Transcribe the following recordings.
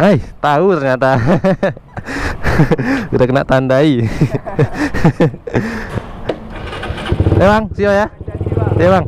Hai, tahu ternyata. Udah kena tandai. ya bang, sio ya. Ya bang.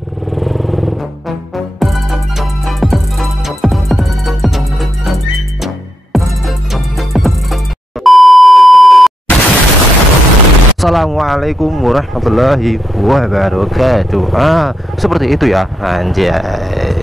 Assalamualaikum warahmatullahi wabarakatuh. Ah, seperti itu ya, anjay.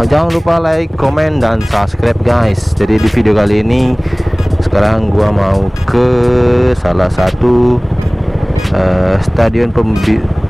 Jangan lupa like, komen, dan subscribe guys. Jadi di video kali ini sekarang gua mau ke salah satu uh, stadion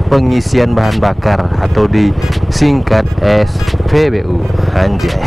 pengisian bahan bakar atau disingkat SPBU. Anjay.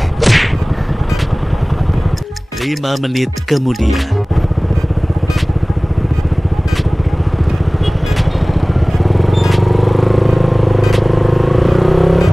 5 menit kemudian.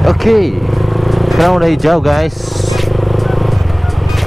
Oke, sekarang udah hijau guys.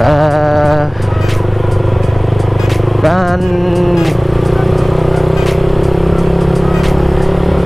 Uh, dan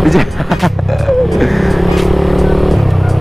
di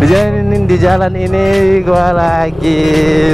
jalan ini di jalan ini gua lagi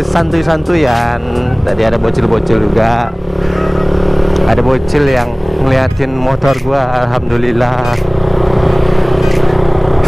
santuy-santuyan. Tadi ada bocil-bocil juga. Ada bocil yang ngeliatin motor gua, alhamdulillah.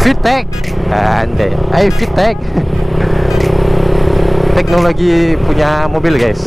Fitek Ande Ayo Fitek Teknologi punya mobil guys.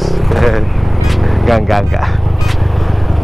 Enggak, enggak, enggak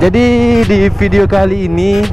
Jadi di video kali ini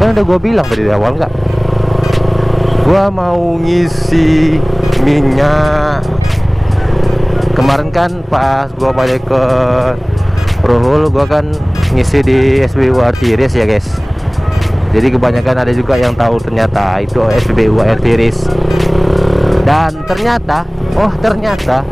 Kan udah gue bilang di awal enggak Gua mau ngisi minyak. Kemarin kan pas gua balik ke Rohul Gua kan ngisi di SBU Artiris ya guys jadi kebanyakan ada juga yang tahu ternyata itu SPBU air tiris dan ternyata oh ternyata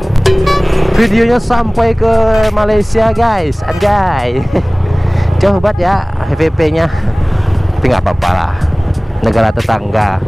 videonya sampai ke Malaysia guys. Anjay. Banget ya HVP nya tapi nggak apa-apa lah. Negara tetangga.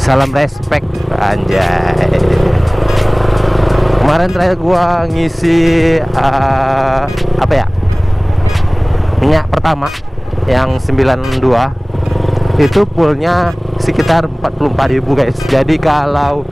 Salam respect anjay. Kemarin terakhir gua ngisi uh, apa ya? Minyak pertama yang 92 itu poolnya sekitar 44.000 guys. Jadi kalau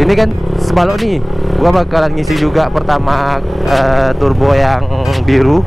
ini kan sebalok nih gua bakalan ngisi juga pertama uh, turbo yang biru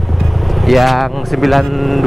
yang 92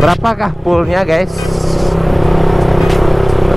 berapakah poolnya guys?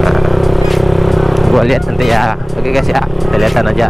Nah, gua lihat nanti ya. Oke guys ya. Kita lihatan aja.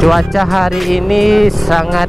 Cuaca hari ini sangat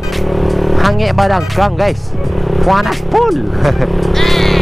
hangat badangkang guys panas pun.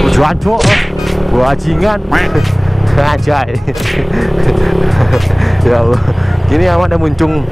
Tujuan cok wajingan aja ya Allah. Kini amat ada muncung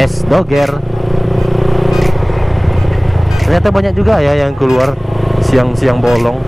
es doger. Ternyata banyak juga ya yang keluar siang-siang bolong.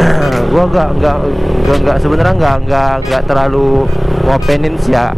Gua nggak nggak nggak nggak sebenarnya nggak nggak nggak terlalu ngopenin sih ya.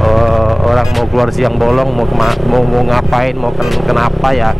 Uh, orang mau keluar siang bolong mau mau mau ngapain mau ken kenapa ya?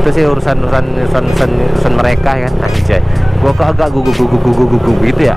Itu sih urusan urusan urusan, urusan, urusan mereka kan? Aja gua kok agak gugup gugup gugup gugup gitu ya?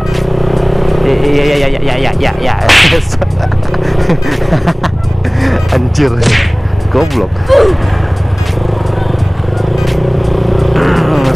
Iya iya iya iya iya iya ya anjir. Goblok.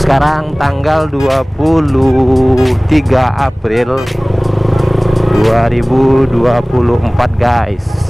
Sekarang tanggal 23 April 2024 guys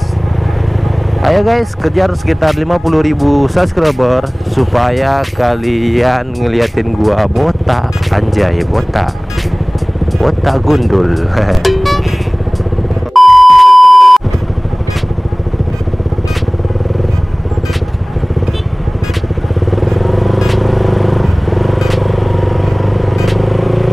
Ayo guys kejar sekitar 50.000 subscriber Supaya kalian ngeliatin gua botak. Anjay botak. Botak gundul.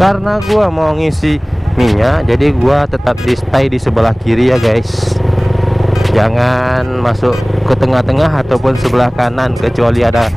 Karena gua mau ngisi minyak jadi gua tetap di stay di sebelah kiri ya guys. Jangan masuk ke tengah-tengah ataupun sebelah kanan kecuali ada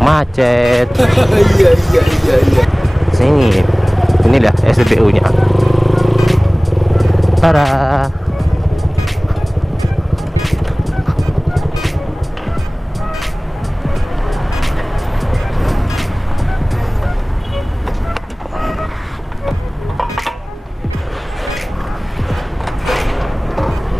macet. Iya iya iya iya. sini. Ini dah SPBU nya Tada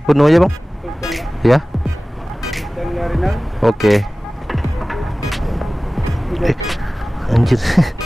penuh aja bang? Ya? Oke. Okay. Eh, anjir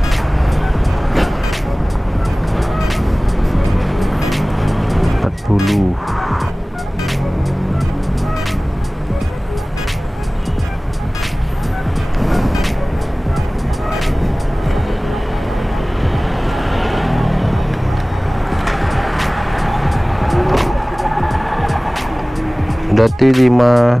Berarti lima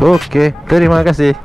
Oke, terima kasih.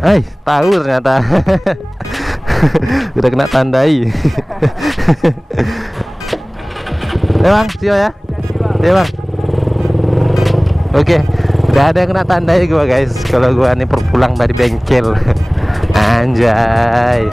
Hai, tahu ternyata. Udah kena tandai. Ya bang, sio ya. Ya bang. Oke, udah ada yang kena tandai gua guys. Kalau gua nih perpulang dari bengkel. Anjay.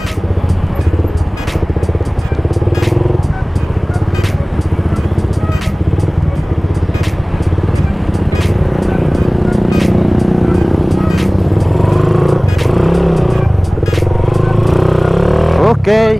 Oke.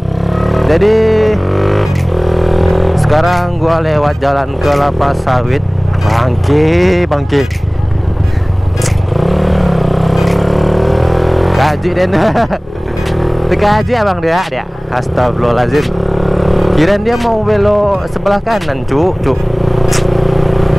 Jadi sekarang gua lewat jalan ke Lapas Sawit. Bangke, bangke. Kaji den. Kaji abang dia, dia. Astagfirullahaladzim. Kirain dia mau belok sebelah kanan, cuk, cuk.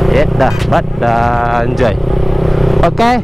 Ya dah, bat dah anjay. Oke.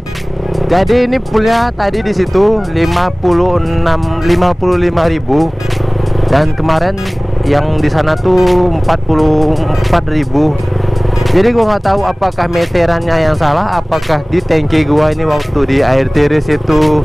Jadi ini punya tadi di situ 56 55.000 dan kemarin yang di sana tuh 44.000. Jadi gua nggak tahu apakah meterannya yang salah, apakah di tangki gua ini waktu di air tiris itu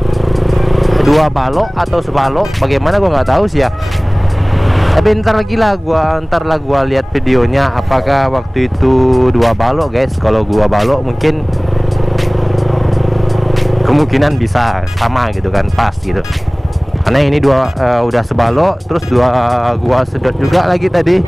dua balok atau sebalok, bagaimana gua nggak tahu sih ya. Tapi ntar lagi lah gua ntar lah gua lihat videonya apakah waktu itu dua balok guys. Kalau gua balok mungkin kemungkinan bisa sama gitu kan pas gitu karena ini dua eh, udah sebalok terus dua gua sedot juga lagi tadi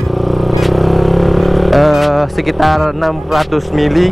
eh, sekitar 600 mili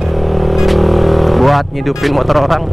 buat ngidupin motor orang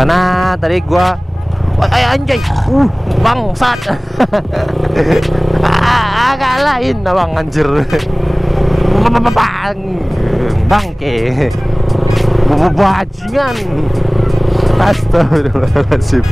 karena tadi gua ay, anjay. Uh bangsat. Ah, agak lain abang anjir. Bang bangke. Bajingan. Astagfirullahaladzim.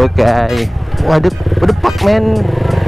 Oke. Okay. waduh the fuck man?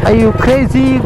Are you crazy?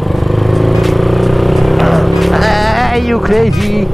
Are you crazy?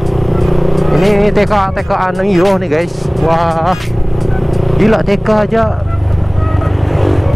Ini TK TK anak hero nih guys. Wah gila TK aja.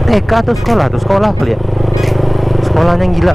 TK tuh sekolah? Tuh sekolah kali ya sekolahnya gila.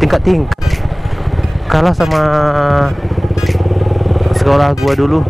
Tingkat-tingkat. Kalah sama sekolah gua dulu.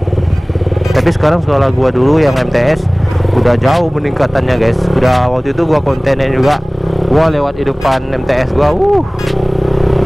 Tapi sekarang sekolah gua dulu yang MTS udah jauh peningkatannya guys. Udah waktu itu gua kontennya juga gua lewat di depan MTS gua uh.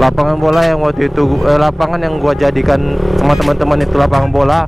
Lapangan bola yang waktu itu eh, lapangan yang gua jadikan sama teman-teman itu lapangan bola.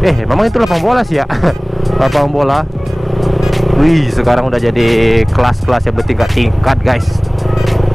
Eh memang itu lapangan bola sih ya lapangan bola. Wih sekarang udah jadi kelas-kelas yang bertingkat-tingkat guys.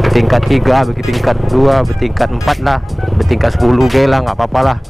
Bertingkat 3, bertingkat 2, bertingkat 4 lah. Bertingkat 10 gay lah nggak apa-apa lah.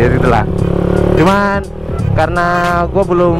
Gitu lah. Cuman karena gue belum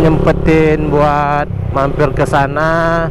nyempetin buat mampir ke sana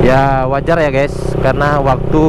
ya wajar ya guys. Karena waktu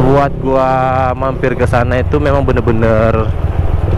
buat gua mampir ke sana itu memang bener-bener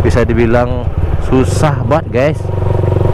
bisa dibilang susah banget guys.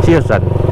Seriusan